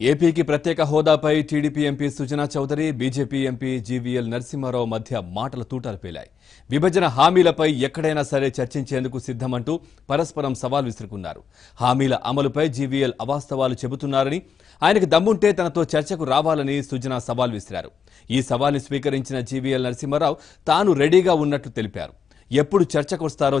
ఏపీకి ప్రత్యేక హోదాపై TDP MP Sujana Chowdary BJP MP GVL Narasimharao మధ్య మాటల తూటాలు పేలాయి. విభజన హామీలపై ఎక్కడైనా సరే చర్చించేందుకు సిద్ధమంటూ పరస్పరం సవాల్ విసురుకున్నారు. హామీల అమలుపై జీవీఎల్ అవాస్తవాలు చెబుతున్నారని ఆయనకు దమ్ముంటే తనతో చర్చకు రావాలని సుజనా సవాల్ విసిరారు. ఈ సవాల్ని స్వీకరించిన జీవీఎల్ నరసింహారావు తాను రెడీగా ఉన్నట్లు తెలిపారు. ఎప్పుడు చర్చకు వస్తారో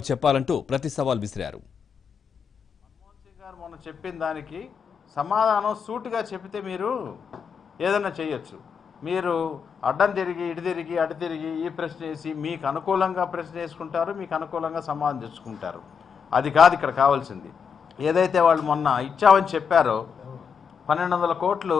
చెప్పాలంటూ ప్రతి సవాల్ విసిరారు. చెప్పిన దానికి సమాధానం సూటిగా చెబితే మీరు ఏదైనా చేయొచ్చు. మీరు అడ్డం తిరిగి ఇటు తిరిగి అటు తిరిగి ఈ ప్రశ్న వేసి మీకు అనుకూలంగా ప్రశ్న వేసుకుంటారు మీకు అనుకూలంగా సమాధానం తెచ్చుకుంటారు. అది కాదు ఇక్కడ కావాల్సింది. ఏదైతే వాళ్ళు మొన్న ఇచ్చామని చెప్పారో పన్నెండు వందల కోట్లు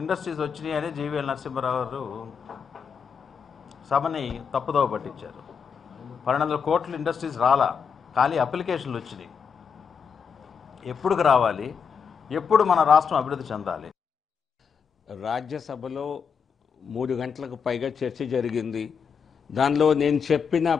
ఇండస్ట్రీస్ వచ్చినాయి అని జీవీఎల్ నరసింహరావు గారు సభని తప్పుదోవ పట్టించారు. పన్నెండు వందల కోట్లు ఇండస్ట్రీస్ రాలా ఖాళీ అప్లికేషన్లు వచ్చినాయి. ఎప్పుడుకు రావాలి? ఎప్పుడు మన రాష్ట్రం అభివృద్ధి చెందాలి? రాజ్యసభలో మూడు గంటలకు పైగా చర్చ జరిగింది. దానిలో నేను చెప్పిన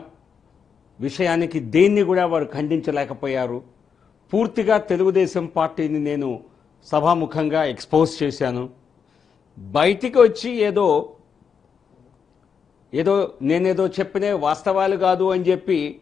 విషయానికి దేన్ని కూడా వారు ఖండించలేకపోయారు. పూర్తిగా తెలుగుదేశం పార్టీని నేను సభాముఖంగా ఎక్స్పోజ్ చేశాను. బయటికి వచ్చి ఏదో ఏదో నేనేదో చెప్పినే వాస్తవాలు కాదు అని చెప్పి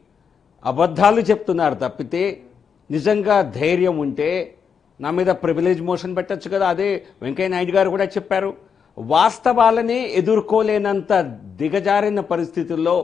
అబద్ధాలు చెప్తున్నారు తప్పితే నిజంగా ధైర్యం ఉంటే నా మీద ప్రివిలేజ్ మోషన్ పెట్టచ్చు కదా అదే వెంకయ్య నాయుడు గారు కూడా చెప్పారు. వాస్తవాలని ఎదుర్కోలేనంత దిగజారిన పరిస్థితుల్లో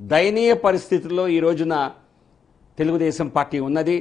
దయనీయ పరిస్థితుల్లో ఈ రోజున తెలుగుదేశం పార్టీ ఉన్నది.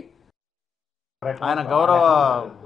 ఆయన గౌరవ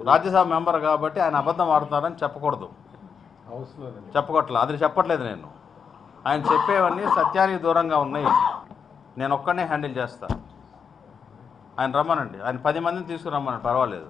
రాజ్యసభ మెంబర్ కాబట్టి ఆయన అబద్ధం ఆడుతున్నారని చెప్పకూడదు. చెప్పకట్లేదు అది చెప్పట్లేదు నేను. ఆయన చెప్పేవన్నీ సత్యానికి దూరంగా ఉన్నాయి. నేను ఒక్కనే హ్యాండిల్ చేస్తాను ఆయన రమ్మనండి. ఆయన పది మందిని తీసుకురమ్మనండి పర్వాలేదు.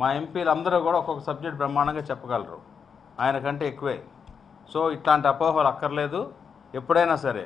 మా ఎంపీలు అందరూ కూడా ఒక్కొక్క సబ్జెక్ట్ బ్రహ్మాండంగా చెప్పగలరు. ఆయన కంటే ఎక్కువే. సో ఇట్లాంటి అపోహలు అక్కర్లేదు. ఎప్పుడైనా సరే.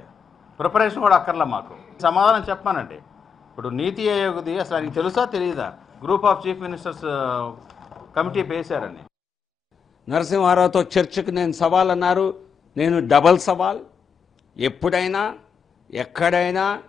ప్రిపరేషన్ కూడా అక్కర్లే మాకు. సమాధానం చెప్పానండి. ఇప్పుడు నీతి ఆయోగ్ది అసలు ఆయనకి తెలుసా తెలియదా group of chief ministers committee వేశారని నరసింహారావుతో చర్చకు నేను సవాల్ అన్నారు నేను డబల్ సవాల్. ఎప్పుడైనా ఎక్కడైనా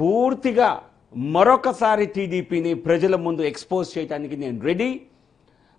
పూర్తిగా మరొకసారి టీడీపీని ప్రజల ముందు ఎక్స్పోజ్ చేయడానికి నేను రెడీ.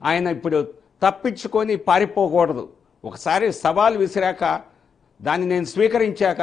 ఆయన ఇప్పుడు తప్పించుకొని పారిపోకూడదు. ఒకసారి సవాల్ విసిరాక దాన్ని నేను స్వీకరించాక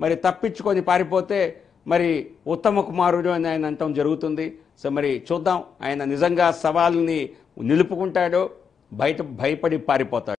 మరి తప్పించుకొని పారిపోతే మరి ఉత్తమ కుమారుడు అని ఆయన అంటాం జరుగుతుంది. సో మరి చూద్దాం ఆయన నిజంగా సవాల్ని నిలుపుకుంటాడో బయట భయపడి పారిపోతాడు.